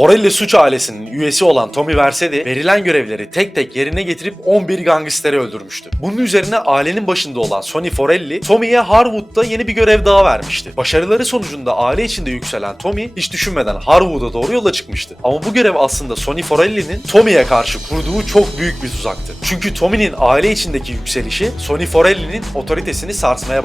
Forelli suç ailesinin üyesi olan Tommy Versedi verilen görevleri tek tek yerine getirip 11 gangsteri öldürmüştü. Bunun üzerine ailenin başında olan Sonny Forelli, Tommy'ye Harwood'da yeni bir görev daha vermişti. Başarıları sonucunda aile içinde yükselen Tommy hiç düşünmeden Harwood'a doğru yola çıkmıştı. Ama bu görev aslında Sonny Forelli'nin Tommy'ye karşı kurduğu çok büyük bir tuzaktı. Çünkü Tommy'nin aile içindeki yükselişi Sonny Forelli'nin otoritesini sarsmaya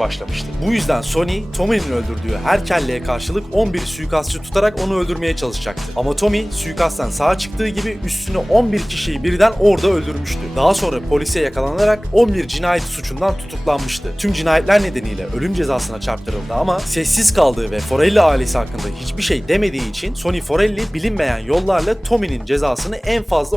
başlamıştı. Bu yüzden Sonny, Tommy'nin öldürdüğü her kelleye karşılık 11 suikastçı tutarak onu öldürmeye çalışacaktı. Ama Tommy suikastten sağa çıktığı gibi üstüne 11 kişiyi birden orada öldürmüştü. Daha sonra polise yakalanarak 11 cinayet suçundan tutuklanmıştı. Tüm cinayetler nedeniyle ölüm cezasına çarptırıldı ama sessiz kaldığı ve Forelli ailesi hakkında hiçbir şey demediği için Sonny Forelli bilinmeyen yollarla Tommy'nin cezasını en fazla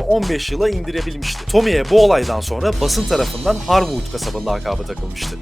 15 yıla indirebilmişti. Tommy'ye bu olaydan sonra basın tarafından Harwood kasaba lakabı takılmıştı.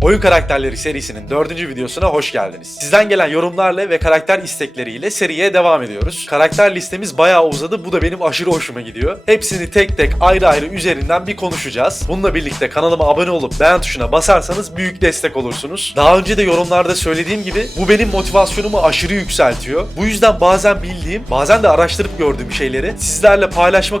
Oyun Karakterleri serisinin dördüncü videosuna hoş geldiniz. Sizden gelen yorumlarla ve karakter istekleriyle seriye devam ediyoruz. Karakter listemiz bayağı uzadı. Bu da benim aşırı hoşuma gidiyor. Hepsini tek tek ayrı ayrı üzerinden bir konuşacağız. Bununla birlikte kanalıma abone olup beğen tuşuna basarsanız büyük destek olursunuz. Daha önce de yorumlarda söylediğim gibi bu benim motivasyonumu aşırı yükseltiyor. Bu yüzden bazen bildiğim, bazen de araştırıp gördüğüm şeyleri sizlerle paylaşma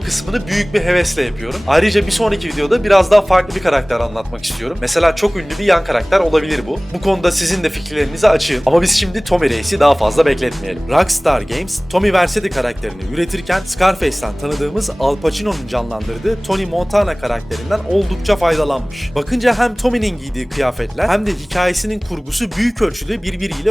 kısmını büyük bir hevesle yapıyorum. Ayrıca bir sonraki videoda biraz daha farklı bir karakter anlatmak istiyorum. Mesela çok ünlü bir yan karakter olabilir bu. Bu konuda sizin de fikirlerinizi açığım. Ama biz şimdi Tommy Reis'i daha fazla bekletmeyelim. Rockstar Games, Tommy Vercetti karakterini üretirken Scarface'ten tanıdığımız Al Pacino'nun canlandırdığı Tony Montana karakterinden oldukça faydalanmış. Bakınca hem Tommy'nin giydiği kıyafetler hem de hikayesinin kurgusu büyük ölçüde birbiriyle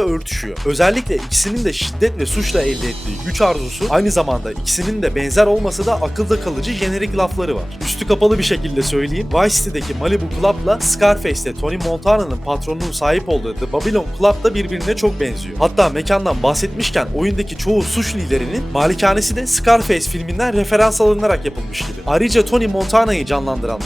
örtüşüyor. Özellikle ikisinin de şiddet ve suçla elde ettiği güç arzusu aynı zamanda ikisinin de benzer olmasa da akılda kalıcı jenerik lafları var. Üstü kapalı bir şekilde söyleyeyim. Vice City'deki Malibu Club'la Scarface'te Tony Montana'nın patronunun sahip olduğu The Babylon Club da birbirine çok benziyor. Hatta mekandan bahsetmişken oyundaki çoğu suç liderinin malikanesi de Scarface filminden referans alınarak yapılmış gibi. Ayrıca Tony Montana'yı canlandıran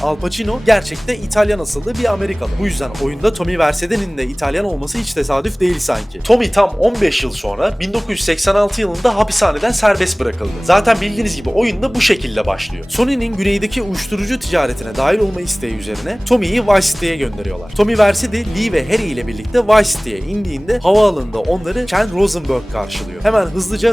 Al Pacino gerçekte İtalyan asıllı bir Amerikalı. Bu yüzden oyunda Tommy Vercetti'nin de İtalyan olması hiç tesadüf değil sanki. Tommy tam 15 yıl sonra 1986 yılında hapishaneden serbest bırakıldı. Zaten bildiğiniz gibi oyunda bu şekilde başlıyor. Sony'nin güneydeki uyuşturucu ticaretine dahil olma isteği üzerine Tommy'yi Vice City'ye gönderiyorlar. Tommy Vercetti, Lee ve Harry ile birlikte Vice City'ye indiğinde havaalanında onları Ken Rosenberg karşılıyor. Hemen hızlıca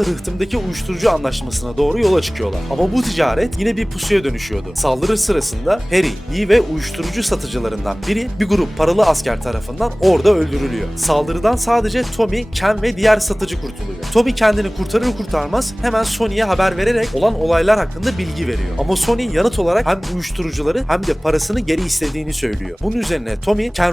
rıhtımdaki uyuşturucu anlaşmasına doğru yola çıkıyorlar. Ama bu ticaret yine bir pusuya dönüşüyordu. Saldırı sırasında Harry, Lee ve uyuşturucu satıcılarından biri bir grup paralı asker tarafından orada öldürülüyor. Saldırıdan sadece Tommy, Ken ve diğer satıcı kurtuluyor. Tommy kendini kurtarır kurtarmaz hemen Sony'ye haber vererek olan olaylar hakkında bilgi veriyor. Ama Sony yanıt olarak hem uyuşturucuları hem de parasını geri istediğini söylüyor. Bunun üzerine Tommy, Ken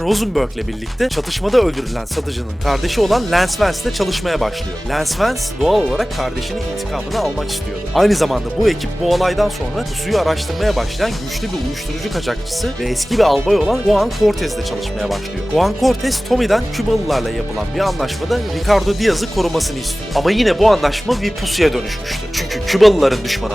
Rosenberg ile birlikte çatışmada öldürülen satıcının kardeşi olan Lance Vance ile çalışmaya başlıyor. Lance Vance doğal olarak kardeşinin intikamını almak istiyordu. Aynı zamanda bu ekip bu olaydan sonra pusuyu araştırmaya başlayan güçlü bir uyuşturucu kaçakçısı ve eski bir albay olan Juan Cortez ile çalışmaya başlıyor. Juan Cortez, Tommy'den Kübalılarla yapılan bir anlaşmada Ricardo Diaz'ı korumasını istiyor. Ama yine bu anlaşma bir pusuya dönüşmüştü. Çünkü Kübalıların düşmanı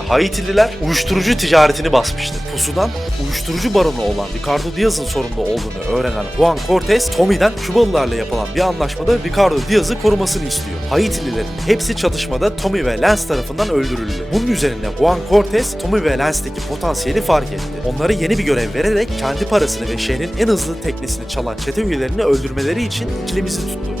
Haitililer uyuşturucu ticaretini basmıştı. Pusudan uyuşturucu baronu olan Ricardo Diaz'ın sorumlu olduğunu öğrenen Juan Cortez, Tommy'den Kübalılarla yapılan bir anlaşmada Ricardo Diaz'ı korumasını istiyor. Haitililerin hepsi çatışmada Tommy ve Lance tarafından öldürüldü. Bunun üzerine Juan Cortez, Tommy ve Lance'deki potansiyeli fark etti. Onlara yeni bir görev vererek kendi parasını ve şehrin en hızlı teknesini çalan çete üyelerini öldürmeleri için ikilimizi tuttu.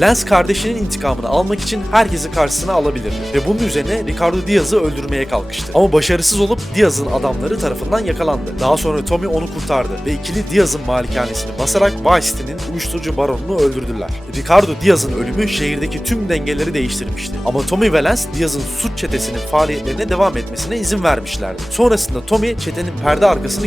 Lance kardeşinin intikamını almak için herkesi karşısına alabilirdi ve bunun üzerine Ricardo Diaz'ı öldürmeye kalkıştı. Ama başarısız olup Diaz'ın adamları tarafından yakalandı. Daha sonra Tommy onu kurtardı ve ikili Diaz'ın malikanesini basarak Vice City'nin uyuşturucu baronunu öldürdüler. Ricardo Diaz'ın ölümü şehirdeki tüm dengeleri değiştirmişti. Ama Tommy ve Lance Diaz'ın suç çetesinin faaliyetlerine devam etmesine izin vermişlerdi. Sonrasında Tommy çetenin perde arkasını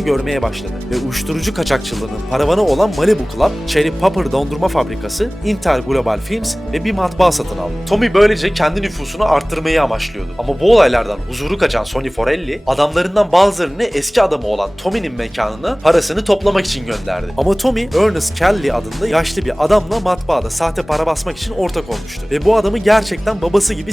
görmeye başladı ve uyuşturucu kaçakçılığının paravanı olan Malibu Club, Cherry Popper dondurma fabrikası, Inter Global Films ve bir matbaa satın aldı. Tommy böylece kendi nüfusunu arttırmayı amaçlıyordu. Ama bu olaylardan huzuru kaçan Sonny Forelli, adamlarından bazılarını eski adamı olan Tommy'nin mekanına parasını toplamak için gönderdi. Ama Tommy, Ernest Kelly Forelli adında yaşlı bir adamla matbaada sahte para basmak için ortak olmuştu. Ve bu adamı gerçekten babası gibi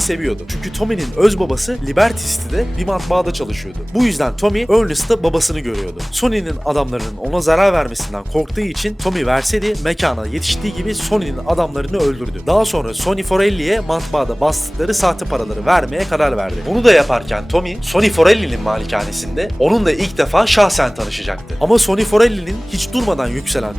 seviyordu. Çünkü Tommy'nin öz babası Liberty'sti de bir matbaada çalışıyordu. Bu yüzden Tommy Ernest'ta babasını görüyordu. Sony'nin adamlarının ona zarar vermesinden korktuğu için Tommy Versedi mekana yetiştiği gibi Sony'nin adamlarını öldürdü. Daha sonra Sony Forelli'ye matbaada bastıkları sahte paraları vermeye karar verdi. Bunu da yaparken Tommy, Sony Forelli'nin malikanesinde onunla ilk defa şahsen tanışacaktı. Ama Sony Forelli'nin hiç durmadan yükselen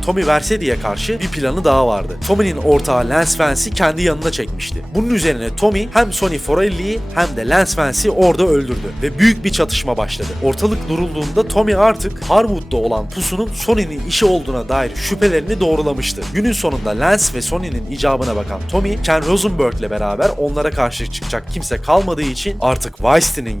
Tommy Versedi'ye karşı bir planı daha vardı. Tommy'nin ortağı Lance Vance'i kendi yanına çekmişti. Bunun üzerine Tommy hem Sony Forelli'yi hem de Lance Vance'i orada öldürdü ve büyük bir çatışma başladı. Ortalık durulduğunda Tommy artık Harwood'da olan pusunun Sony'nin işi olduğuna dair şüphelerini doğrulamıştı. Günün sonunda Lance ve Sony'nin icabına bakan Tommy, Ken Rosenberg'le beraber onlara karşı çıkacak kimse kalmadığı için artık Vice City'nin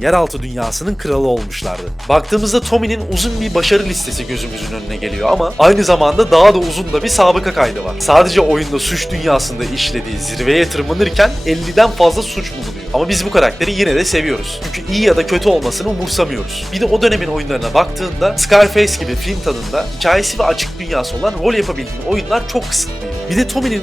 yeraltı dünyasının kralı olmuşlardı. Baktığımızda Tommy'nin uzun bir başarı listesi gözümüzün önüne geliyor ama aynı zamanda daha da uzun da bir sabıka kaydı var. Sadece oyunda suç dünyasında işlediği zirveye tırmanırken 50'den fazla suç bulunuyor. Ama biz bu karakteri yine de seviyoruz. Çünkü iyi ya da kötü olmasını umursamıyoruz. Bir de o dönemin oyunlarına baktığında Scarface gibi film tadında hikayesi ve açık dünyası olan rol yapabildiğin oyunlar çok kısıtlıydı. Bir de Tommy'nin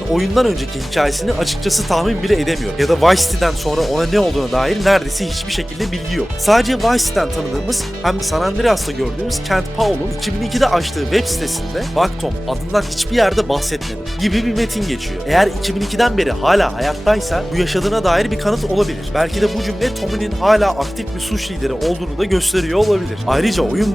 oyundan önceki hikayesini açıkçası tahmin bile edemiyorum. Ya da Vice City'den sonra ona ne olduğuna dair neredeyse hiçbir şekilde bilgi yok. Sadece Vice City'den tanıdığımız hem San Andreas'ta gördüğümüz Kent Powell'un 2002'de açtığı web sitesinde Vaktom adından hiçbir yerde bahsetmedi gibi bir metin geçiyor. Eğer 2002'den beri hala hayattaysa bu yaşadığına dair bir kanıt olabilir. Belki de bu cümle Tommy'nin hala aktif bir suç lideri olduğunu da gösteriyor olabilir. Ayrıca oyun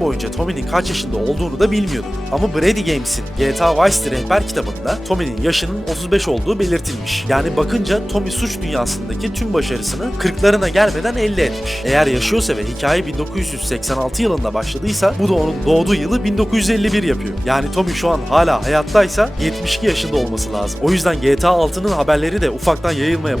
boyunca Tommy'nin kaç yaşında olduğunu da bilmiyorduk. Ama Brady Games'in GTA Vice City rehber kitabında Tommy'nin yaşının 35 olduğu belirtilmiş. Yani bakınca Tommy suç dünyasındaki tüm başarısını 40'larına gelmeden elde etmiş. Eğer yaşıyorsa ve hikaye 1986 yılında başladıysa bu da onun doğduğu yılı 1951 yapıyor. Yani Tommy şu an hala hayattaysa 72 yaşında olması lazım. O yüzden GTA 6'nın haberleri de ufaktan yayılmaya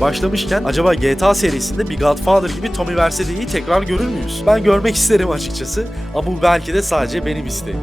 başlamışken acaba GTA serisinde bir Godfather gibi Tommy Versedi'yi tekrar görür müyüz? Ben görmek isterim açıkçası ama bu belki de sadece benim isteğim.